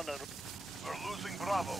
one of them. We're losing Bravo.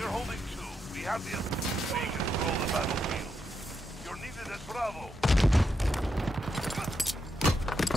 We're holding two. We have the... We control the battlefield. You're needed at Bravo.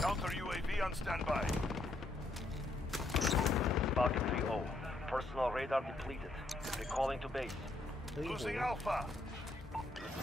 Counter UAV on standby. Market 3-0. Personal radar depleted. Recalling to base. Losing Alpha.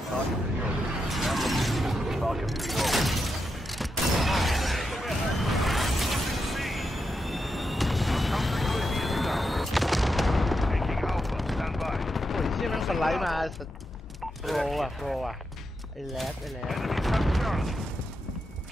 Falcon 3-0. Falcon 3-0. ลด์มาสโปรอ่ะโปรอ่ะไอ้แรดไอ้แรด Enemies have Charlie.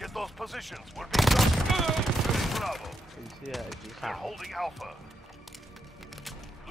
Get those positions. We're being done. Securing Bravo. ไอ้เชี่ยไอ้สี They're ขาว holding Alpha.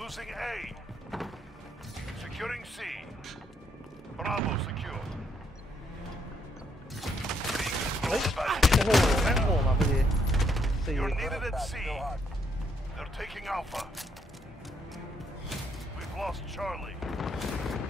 Losing A. Securing C. Bravo secure. Being เฮ้ย controlled โอ้ by โหแม่งโผล่มาพอดีสี่ You're needed at C. They're taking Alpha. We've lost Charlie.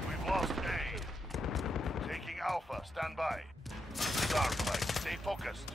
We've lost A. Taking Alpha, stand by. Starfight, stay focused.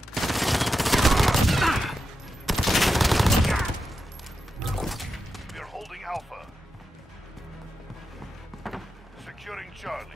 We're holding Alpha. Securing Charlie.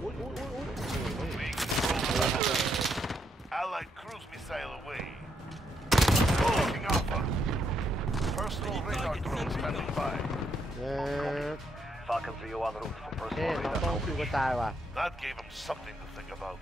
We control Allied cruise missile away. Personal radar drone standing by. เย้ Falcon 3-0 en route for เท่ personal น้อง radar ต้องฟิวกระ coverage. จายว่ะ That gave him something to think about.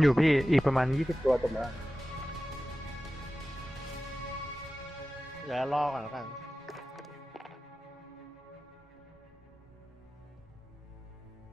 อยู่พี่อีกประมาณ20ตัวจบแล้วเดี๋ยวรอก่อนแล้วกัน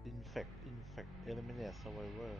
infect infect eliminate survivor